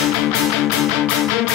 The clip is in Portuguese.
Música